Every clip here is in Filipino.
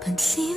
Pansin mo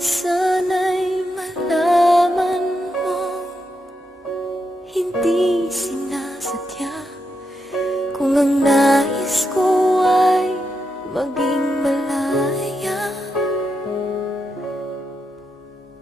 Sana'y malaman mo Hindi sinasadya. Kung ang nais ko ay maging malaya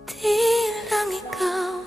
Di lang ikaw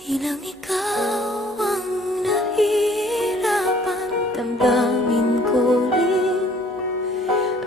Di lang ikaw ang nahihirapan. Damdamin ko rin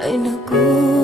ay naguguluhan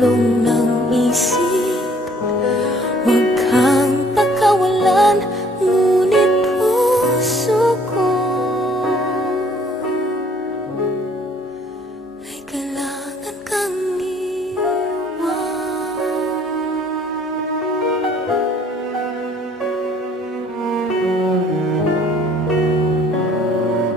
路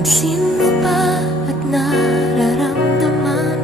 Pansin mo ba at nararamdaman?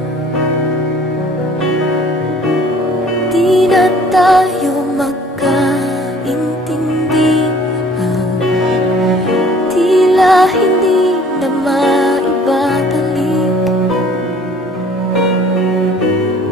Di na tayo magkaintindihan Tila hindi na maibabalik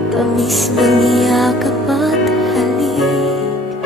Tamis ng yakap at halik.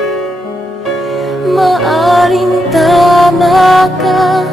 Maaring tama ka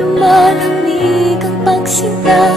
Lumalamig ang pagsinta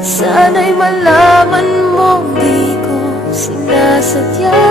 Sana'y malaman mong di ko sinasadya.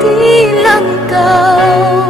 Di lang ikaw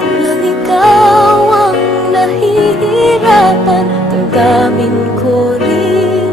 Di lang ikaw ang nahihirapan. Damdamin ko rin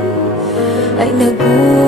ay naguguluhan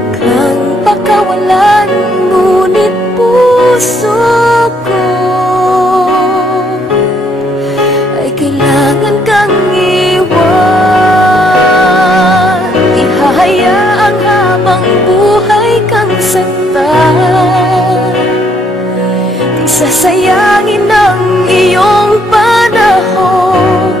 sasayangin ang iyong panahon.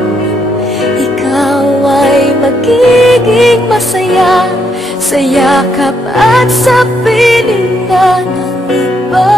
Ikaw ay magiging masaya Sa yakap at sa piling na ng iba.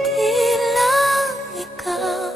Di lang ikaw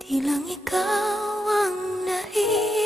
Di ikaw ang nahihirapan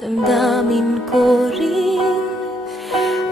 Damdamin ko rin.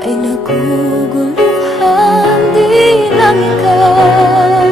Ay naguguluhan Di lang ikaw.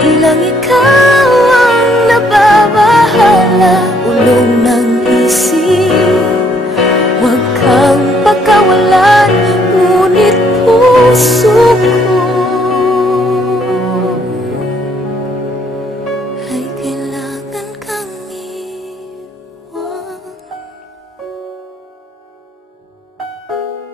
Di lang ikaw ang nababahala Ulong ng isip. Huwag kang pagkawalan Ngunit puso